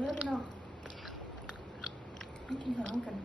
เลือดเนาะไม่กินข้าวกัน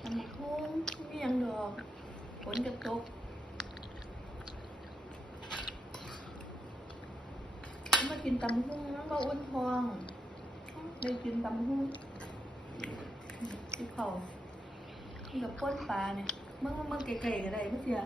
ทำหมกหุ้งม่ยังดอกฝนจะตกมากินตำหุ้งแล้วก็อ้วนทองได้กินตำหุ้งที่เขาที่กับป้นปลาเนี่ยเมื่อเมื่อไก่ๆก็ได้ไม่เสีย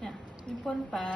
เนี่ยมีป้นปลา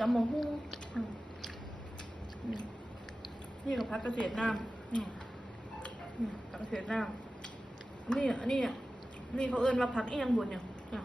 ตำหุ้ง นี่กับพักเกษตรน้ำนี่นี่พักเกษตรน้ำนนี้อันนี้อะนี่เขาเอิ้นว่าพักเอียงบุญเนี่ยเนี่ย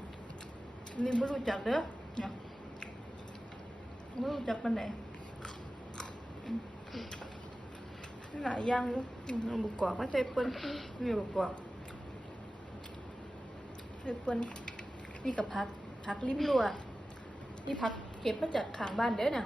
นี่ไม่รู้จักเด้อเนี่ยไม่รู้จักปันไหนหลายอย่างอยู่อืมเอาบุกกอกมาใส่เปิ้นนี่บุกกอกใส่เปิ้นนี่กับพักพักริมรัวนี่พักเก็บมาจากข้างบ้านเด้อเนี่ย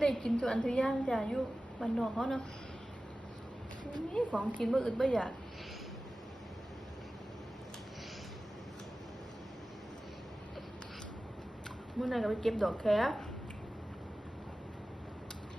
ได้กินส่วนทุกอย่างจ้ะอยู่บ้านนอกเขาเนาะนี่ของกินบ่อื่นบ่อยากมื้อนั้นก็ไปเก็บดอกแค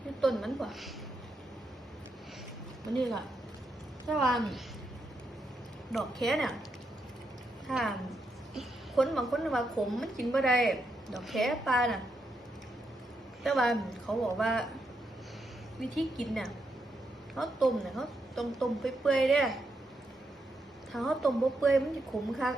นี่ต้นมันกว่ามันนี่ล่ะถ้าว่าดอกแคเนี่ยถ้าคนบางคนว่าขมมันกินบ่ได้ ดอกแคปลาน่ะ แต่ว่าเขาบอกว่า วิธีกินเนี่ยเขาต้มเนี่ยเขาต้องต้มเปื่อยๆเด้ถ้าเขาต้มบ่เปื่อยมันจะขมคัก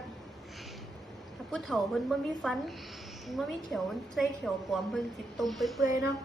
ถ้าผู้เฒ่าเพิ่นบ่มีฟันบ่มีเขียวมันใส่เขียวปลอมเพิ่นสิต้มเปื่อยๆเนาะ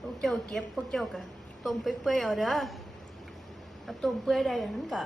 พวกเจ้าเก็บพวกเจ้าก็ต้มเปื่อยๆเอาเด้อถ้าต้มเปื่อยได้อย่างนั้นก็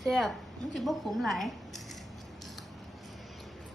แซ่บมันสิบ่ขมหลาย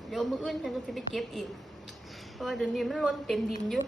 เดี๋ยวมื้ออื่นฉันก็สิไปเก็บอีก เพราะว่าเดี๋ยวนี้มันล้นเต็มดินอยู่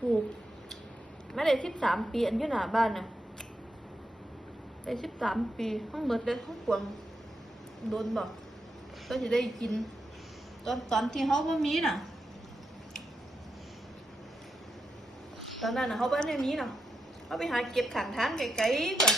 ปลูกไม่ได้สิบสามปี อันอยู่หน้าบ้านน่ะได้สิบสามปีทั้งหมดเลยทั้งปวงโดนบอกก็จะได้กิน ตอนตอนที่เขาบ่มีน่ะ ตอนนั้นน่ะเขาบ้านได้มีน่ะเขาไปหาเก็บขังทางไกลๆแบบ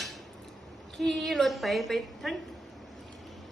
ขี่รถไปไปทั้ง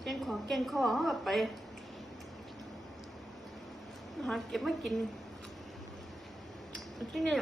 แกงขอแกงคอเขาแบบไป หาเก็บมากินที่นี่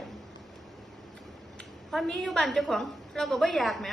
พอมีอยู่บ้านเจ้าของ เราก็ไม่อยากแหม